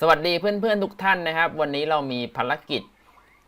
สวัสดีเพื่อนๆทุกท่านนะครับ วันนี้เรามีภารกิจ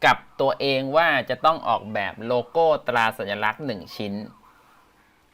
กับตัวเองว่าจะต้องออกแบบโลโก้ตราสัญลักษณ์ 1 ชิ้น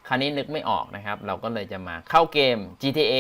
คราวนี้นึกไม่ออกนะครับ เราก็เลยจะมาเข้าเกม GTA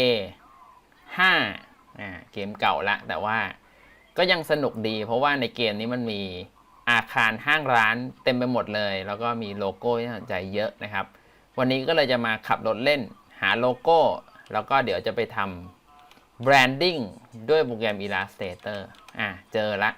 5อ่าเกมเก่าละ แต่ว่าก็ยังสนุกดี เพราะว่าในเกมนี้มันมีอาคารห้างร้านเต็มไปหมดเลย แล้วก็มีโลโก้ที่น่าสนใจเยอะนะครับ วันนี้ก็เลยจะมาขับรถเล่นหาโลโก้ แล้วก็เดี๋ยวจะไปทำ แบรนดิ้งด้วยโปรแกรม Illustrator อะ เจอละ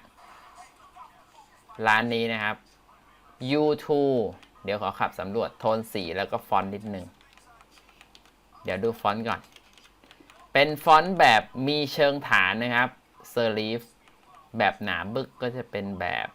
ร้านนี้นะครับ U2 เดี๋ยวขอขับสำรวจโทนสีแล้วก็ฟอนต์นิดนึง เดี๋ยวดูฟอนต์ก่อน เป็นฟอนต์แบบมีเชิงฐานนะครับ Serif แบบหนาบึกก็จะเป็นแบบ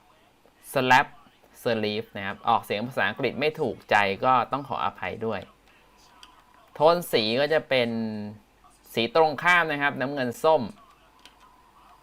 Slab Serif นะครับ ออกเสียงภาษาอังกฤษไม่ถูกใจก็ต้องขออภัยด้วย โทนสีก็จะเป็น สีตรงข้ามนะครับน้ำเงินส้ม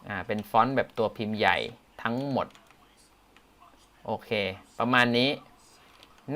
อ่าเป็นฟอนต์แบบตัวพิมพ์ใหญ่ทั้งหมด โอเค ประมาณนี้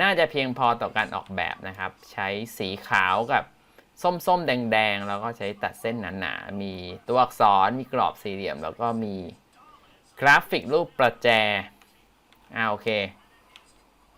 น่าจะเพียงพอต่อการออกแบบนะครับ ใช้สีขาวกับส้มๆ แดงๆ แล้วก็ใช้ตัดเส้นหนาๆ มีตัวอักษร มีกรอบสี่เหลี่ยม แล้วก็มีกราฟิกรูปประแจ อ่าโอเค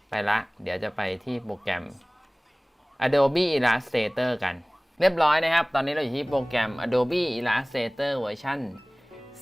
ไปละ เดี๋ยวจะไปที่โปรแกรม Adobe Illustrator กัน เรียบร้อยนะครับ ตอนนี้เราอยู่ที่โปรแกรม Adobe Illustrator เวอร์ชัน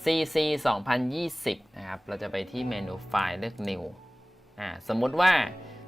CC 2020 นะครับ เราจะไปที่เมนูไฟล์เลือก New อ่าสมมุติว่า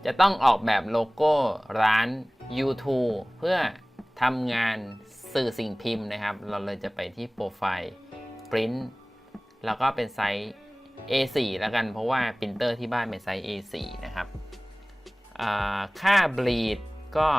จะต้องออกแบบโลโก้ร้าน YouTube เพื่อทำงานสื่อสิ่งพิมพ์นะครับ เราเลยจะไปที่โปรไฟล์ Print แล้วก็เป็นไซส์ A4 แล้วกัน เพราะว่าปรินเตอร์ที่บ้านเป็นไซส์ A4 นะครับอ่าค่า bleed ก็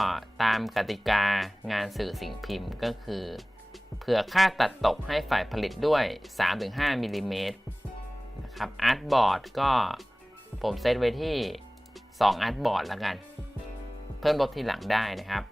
ตามกติกางานสื่อสิ่งพิมพ์ก็คือ เผื่อค่าตัดตกให้ฝ่ายผลิตด้วย 3-5มิลลิเมตรนะครับอาร์ตบอร์ดก็ผมเซตไว้ที่2อาร์ตบอร์ดแล้วกัน เพิ่มลดทีหลังได้นะครับ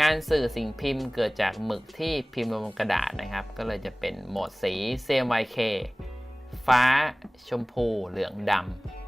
งานสื่อสิ่งพิมพ์เกิดจากหมึกที่พิมพ์ลงบนกระดาษนะครับ ก็เลยจะเป็นโหมดสี CMYK ฟ้าชมพูเหลืองดำ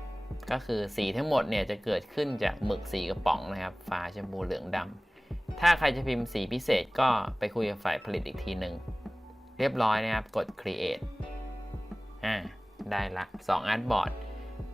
ก็คือสีทั้งหมดเนี่ยจะเกิดขึ้นจากหมึกสีกระป๋องนะครับฟ้าชมพูเหลืองดำถ้าใครจะพิมพ์สีพิเศษก็ไปคุยกับฝ่ายผลิตอีกทีหนึ่งเรียบร้อยนะครับกด create อ่าได้ละ2 artboard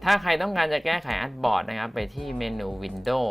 ถ้าใครต้องการจะแก้ไข artboard นะครับ ไปที่เมนู window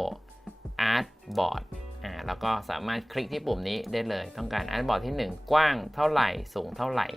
artboard อ่าแล้วก็สามารถคลิกที่ปุ่มนี้ได้เลย ต้องการ artboard ที่ 1 กว้างเท่าไหร่ สูงเท่าไหร่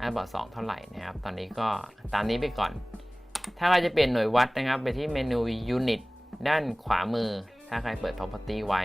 artboard 2 เท่าไหร่นะครับ ตอนนี้ก็ตามนี้ไปก่อน ถ้าใครจะเปลี่ยนหน่วยวัดนะครับ ไปที่เมนู unit ด้านขวามือ ถ้าใครเปิด property ไว้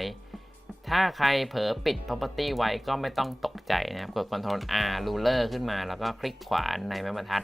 ถ้าใครเผลอปิด property ไว้ก็ไม่ต้องตกใจนะครับ กด Ctrl R ruler ขึ้นมา แล้วก็คลิกขวาในไม้บรรทัด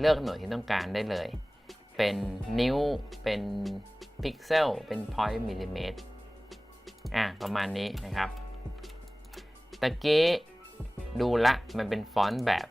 เลือกหน่วยที่ต้องการได้เลย เป็นนิ้ว เป็นพิกเซล เป็น point millimeter อะ ประมาณนี้นะครับ ตะกี้ดูละ มันเป็นฟอนต์แบบ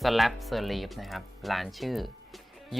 slab serif นะครับ ร้านชื่อ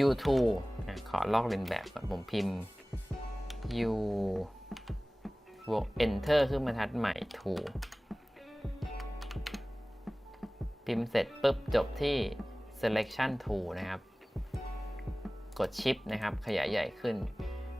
U2 อะขอลอกเลียนแบบก่อนผมพิมพ์ U enter ขึ้นบรรทัดใหม่2พิมพ์เสร็จปุ๊บจบที่ selection tool นะครับ กดชิปนะครับ ขยายใหญ่ขึ้น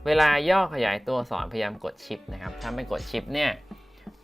เวลาย่อขยายตัวสอนพยายามกดชิปนะครับ ถ้าไม่กดชิปเนี่ย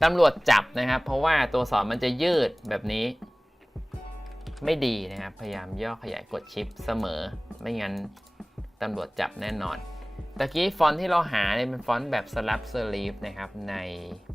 ตำรวจจับนะครับ เพราะว่าตัวสอนมันจะยืดแบบนี้ ไม่ดีนะครับ พยายามย่อขยายกดชิปเสมอ ไม่งั้นตำรวจจับแน่นอน ตะกี้ฟอนต์ที่เราหาเนี่ยเป็นฟอนต์แบบ slab serif นะครับใน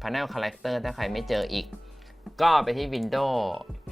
panel character ถ้าใครไม่เจออีก ก็ไปที่ Windows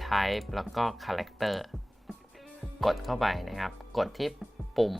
Type แล้วก็ Character กดเข้าไปนะครับ กดที่ปุ่ม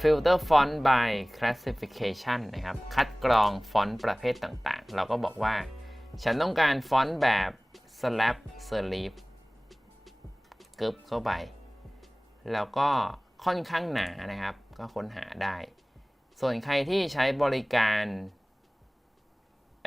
Filter Font by Classification นะครับ คัดกรองฟอนต์ประเภทต่างๆ เราก็บอกว่า ฉันต้องการฟอนต์แบบ slab serif กึบเข้าไป แล้วก็ ค่อนข้างหนานะครับ ก็ค้นหาได้ ส่วนใครที่ใช้บริการ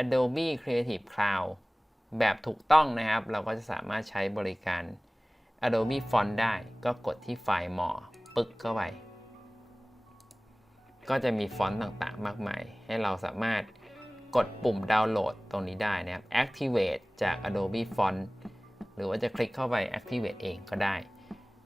Adobe Creative Cloud แบบถูกต้องนะครับ เราก็จะสามารถใช้บริการ Adobe Font ได้ ก็กดที่ไฟล์หมอปึ๊กเข้าไป ก็จะมีฟอนต์ต่างๆ มากมาย ให้เราสามารถกดปุ่มดาวน์โหลดตรงนี้ได้นะครับ Activate จาก Adobe Font หรือว่าจะคลิกเข้าไป Activate เองก็ได้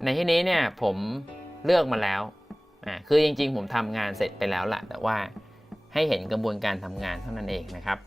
ในที่นี้เนี่ยผม เลือกมาแล้วอ่าคือจริง ๆ ผมทำงานเสร็จไปแล้วละแต่ว่าให้เห็นกระบวนการทำงานเท่านั้นเองนะครับ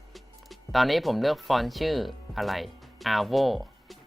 ตอนนี้ผมเลือกฟอนต์ชื่ออะไร Avo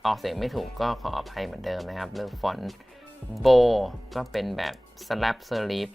ออกเสียงไม่ถูกก็ขออภัยเหมือนเดิมนะครับ เลือกฟอนต์โบก็เป็นแบบ slap serif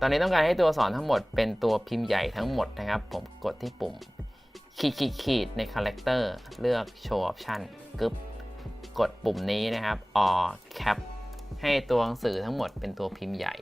ตอนนี้ต้องการให้ตัวอักษรทั้งหมดเป็นตัวพิมพ์ใหญ่ทั้งหมดนะครับ ผมกดที่ปุ่มขีดขีดขีดในคาแรคเตอร์เลือก show option กึบกดปุ่มนี้นะครับ or cap ให้ตัวหนังสือทั้งหมดเป็นตัวพิมพ์ใหญ่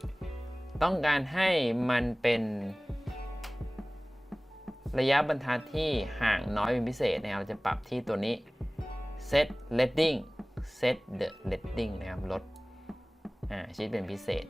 ต้องการให้มันเป็น ระยะบรรทัดที่ห่างน้อยเป็นพิเศษนะครับเราจะปรับที่ตัวนี้ set leading set the leading นะครับลดอ่าชิดเป็นพิเศษ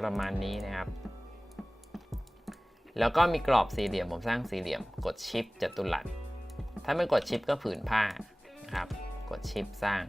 ประมาณนี้นะครับ แล้วก็มีกรอบสี่เหลี่ยม ผมสร้างสี่เหลี่ยม กดชิปจัตุรัสถ้าไม่กดชิปก็ผืนผ้านะครับ กดชิปสร้าง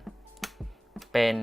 เป็น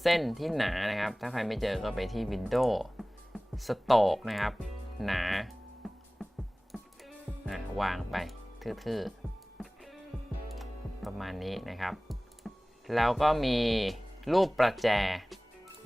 เส้นที่หนานะครับ ถ้าใครไม่เจอก็ไปที่ Windows สโตกนะครับ หนาอ่าวางไปทื่อๆ ประมาณนี้นะครับ แล้วก็มีรูปประแจ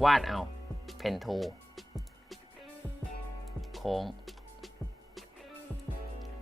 วาดเอาเพนทูโค้ง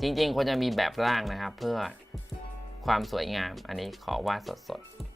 จริงๆควรจะมีแบบร่างนะครับ เพื่อความสวยงามอันนี้ขอวาดสดๆ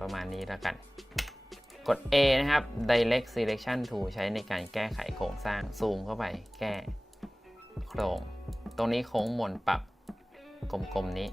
ประมาณนี้แล้วกัน กด A นะครับ Direct Selection Tool ใช้ในการแก้ไขโครงสร้างซูมเข้าไปแก้โครง ตรงนี้โค้งมนปรับกลมๆนี้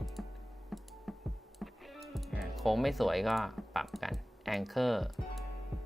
โค้งไม่สวยก็ปรับกัน Anchor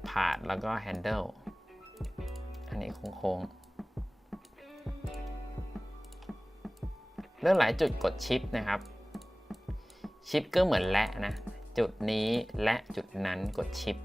ผาดแล้วก็ Handle อันนี้โค้งๆเรื่องหลายจุดกดชิปนะครับชิปก็เหมือนและนะ จุดนี้และจุดนั้นกดชิป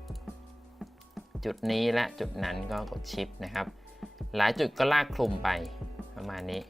จุดนี้และจุดนั้นก็กดชิปนะครับ หลายจุดก็ลากคลุมไปประมาณนี้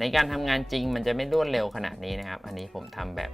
ในการทำงานจริงมันจะไม่รวดเร็วขนาดนี้นะครับ อันนี้ผมทำแบบ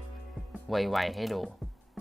ไวๆให้ดู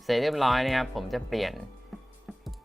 เสร็จเรียบร้อยนะครับ ผมจะเปลี่ยน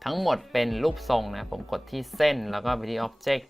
ทั้งหมดเป็นรูปทรงนะ ผมกดที่เส้นแล้วก็ไปที่ Object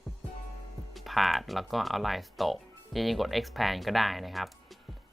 ผาดแล้วก็ Outline Stroke จริงๆกด Expand ก็ได้นะครับ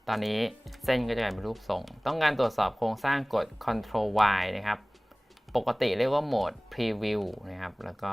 ตอนนี้เส้นก็จะกลายเป็นรูปทรง ต้องการตรวจสอบโครงสร้างกด Ctrl Y นะครับ ปกติเรียกว่าโหมด Preview นะครับ แล้วก็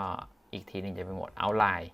อีกทีหนึงจะเป็นโหมด Outline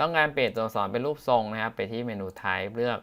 ต้องการเปลี่ยนตัวอักษรเป็นรูปทรงนะครับ ไปที่เมนู Type เลือก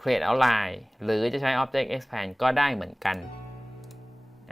Create Outline หรือจะใช้ Object Expand ก็ได้เหมือนกัน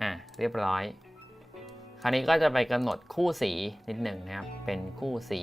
อะเรียบร้อย คราวนี้ก็จะไปกำหนดคู่สีนิดหนึ่งนะครับ เป็นคู่สี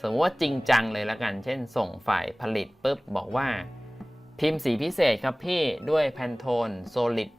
สมมติว่าจริงจังเลยแล้วกัน เช่นส่งฝ่ายผลิตปุ๊บบอกว่า พิมพ์สีพิเศษครับพี่ด้วยแพนโทน Solid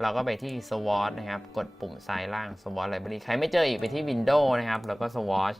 เราก็ไปที่ Swatch นะครับ กดปุ่มซ้ายล่าง Swatch Library ใครไม่เจออีกไปที่ Windows นะครับ แล้วก็ Swatch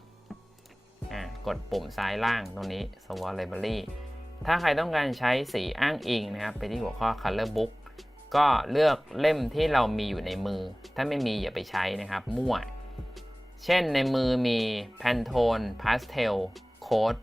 อ่ากดปุ่มซ้ายล่างตรงนี้ Swatch Library ถ้าใครต้องการใช้สีอ้างอิงนะครับ ไปที่หัวข้อ Color Book ก็เลือกเล่มที่เรามีอยู่ในมือ ถ้าไม่มีอย่าไปใช้นะครับ มั่ว เช่นในมือมี Pantone Pastel Code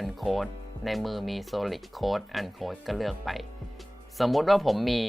Uncode ในมือมี Solid Code Uncode ก็เลือกไป สมมุติว่าผมมี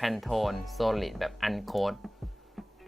Pantone Solid แบบ Uncode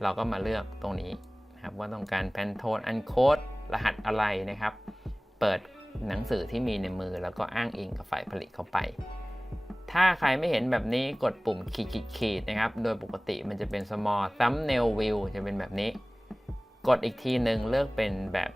เราก็มาเลือกตรงนี้นะครับว่าต้องการ Pantone Uncode รหัสอะไรนะครับ เปิดหนังสือที่มีในมือแล้วก็อ้างอิงกับฝ่ายผลิตเข้าไป ถ้าใครไม่เห็นแบบนี้กดปุ่มขีดขีดขีดนะครับ โดยปกติมันจะเป็น small thumbnail view จะเป็นแบบนี้ กดอีกทีหนึ่งเลือกเป็นแบบ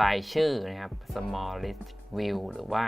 รายชื่อนะครับ small list view หรือว่า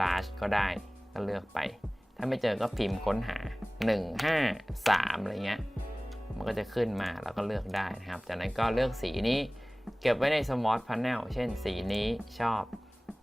large ก็ได้ก็เลือกไป ถ้าไม่เจอก็พิมพ์ค้นหา 1 5 3 อะไรเงี้ย มันก็จะขึ้นมาแล้วก็เลือกได้นะครับ จากนั้นก็เลือกสีนี้ เก็บไว้ใน Smart Panel เช่นสีนี้ชอบ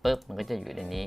ปุ๊บมันก็จะอยู่ในนี้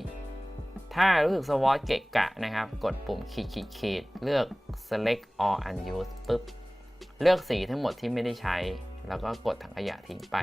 ถ้ารู้สึกสวอตเกะกะนะครับ กดปุ่มขีดขีดขีดเลือก select all unused ปุ๊บ เลือกสีทั้งหมดที่ไม่ได้ใช้ แล้วก็กดถังขยะทิ้งไป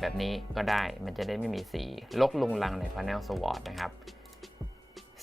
แบบนี้ก็ได้มันจะได้ไม่มีสีลกลุงลังใน Panel SWOT นะครับ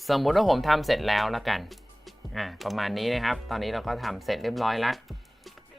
สมมุติว่าผมทำเสร็จแล้วแล้วกันอ่าประมาณนี้นะครับ ตอนนี้เราก็ทำเสร็จเรียบร้อยแล้ว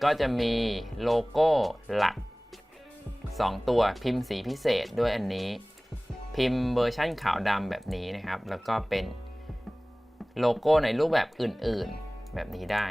ก็จะมีโลโก้หลัก 2 ตัวพิมพ์สีพิเศษด้วยอันนี้ พิมพ์เวอร์ชั่นขาวดำแบบนี้นะครับ แล้วก็เป็นโลโก้ในรูปแบบอื่นๆ แบบนี้ได้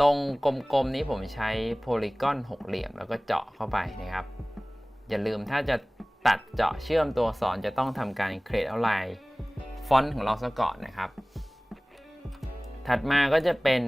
ตรงกลมๆนี้ผมใช้โพลีกอนหกเหลี่ยมแล้วก็เจาะเข้าไปนะครับ อย่าลืมถ้าจะตัดเจาะเชื่อมตัวอักษรจะต้องทำการ create outline ฟอนต์ของเราซะก่อนนะครับ ถัดมาก็จะเป็น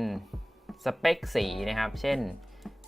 สเปคสีนะครับ เช่น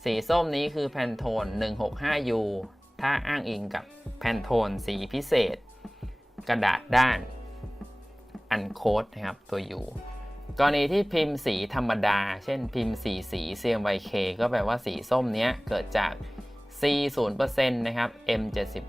สีส้มนี้คือ Pantone 165U ถ้าอ้างอิงกับ Pantone สีพิเศษ กระดาษด้านอันโคดนะครับ ตัว U กรณีที่พิมพ์สีธรรมดา เช่นพิมพ์สีสี CMYK ก็แปลว่าสีส้มเนี้ยเกิดจาก C 0%นะครับ M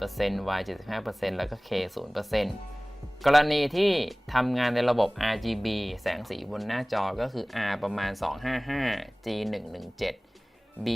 70% Y 75%แล้วก็ K 0%กรณีที่ทำงานในระบบ RGB แสงสีบนหน้าจอก็คือ R ประมาณ 255 G 117 B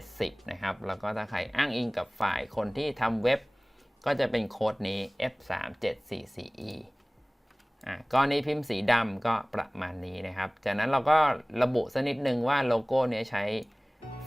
70นะครับ แล้วก็ถ้าใครอ้างอิงกับฝ่ายคนที่ทำเว็บ ก็จะเป็นโค้ดนี้ F 3 7 4 4 E อะกรณีพิมพ์สีดำก็ประมาณนี้นะครับ จากนั้นเราก็ระบุสักนิดนึงว่าโลโก้เนี้ยใช้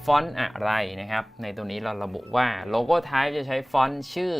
ฟอนต์อะไรนะครับ ในตัวนี้เราระบุว่าโลโก้ type จะใช้ฟอนต์ชื่อ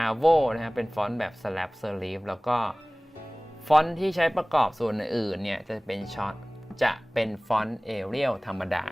Arvo นะครับเป็นฟอนต์แบบ slab serif แล้วก็ฟอนต์ที่ใช้ประกอบส่วนอื่นเนี่ยจะเป็นช็อตจะเป็นฟอนต์ Arial ธรรมดา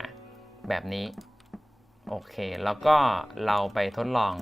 แบบนี้ โอเค แล้วก็เราไปทดลอง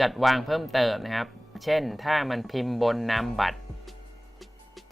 จัดวางเพิ่มเติมนะครับ เช่นถ้ามันพิมพ์บนนามบัตร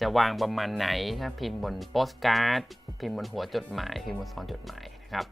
จะวางประมาณไหนถ้าพิมพ์บนโปสการ์ด พิมพ์บนหัวจดหมาย พิมพ์บนซองจดหมาย นะครับ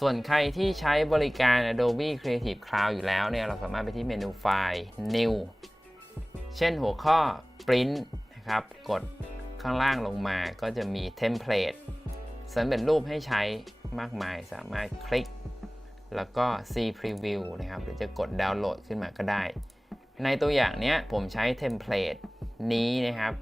ส่วนใครที่ใช้บริการ Adobe Creative Cloud อยู่แล้วเนี่ยเราสามารถไปที่เมนูไฟล์ New เช่นหัวข้อ Print นะครับ กดข้างล่างลงมาก็จะมีเทมเพลตสำเร็จรูปให้ใช้มากมายสามารถคลิก แล้วก็ See Preview นะครับ หรือจะกดดาวน์โหลดขึ้นมาก็ได้ ในตัวอย่างเนี้ยผมใช้เทมเพลตนี้นะครับ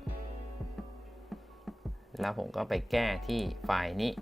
แล้วผมก็ไปแก้ที่ไฟล์นี้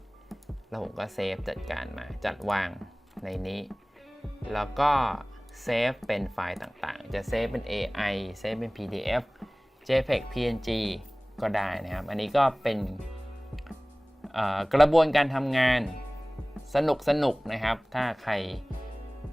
แล้วผมก็เซฟจัดการมาจัดวางในนี้ แล้วก็เซฟเป็นไฟล์ต่างๆ จะเซฟเป็น AI เซฟเป็น PDF JPEG PNG ก็ได้นะครับ อันนี้ก็เป็นกระบวนการทำงานสนุกสนุกนะครับ ถ้าใคร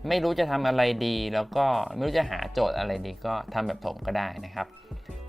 ไม่รู้จะทำอะไรดี แล้วก็ไม่รู้จะหาโจทย์อะไรดีก็ทำแบบผมก็ได้นะครับ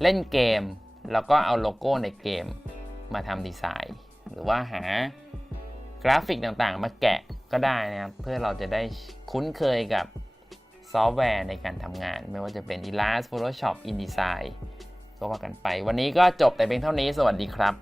เล่นเกมแล้วก็เอาโลโก้ในเกมมาทำดีไซน์ หรือว่าหา กราฟิกต่างๆ มาแกะก็ได้นะครับ เพื่อเราจะได้คุ้นเคยกับซอฟต์แวร์ในการทำงาน ไม่ว่าจะเป็น Illust Photoshop InDesign ก็ว่ากันไป วันนี้ก็จบแต่เพียงเท่านี้สวัสดีครับ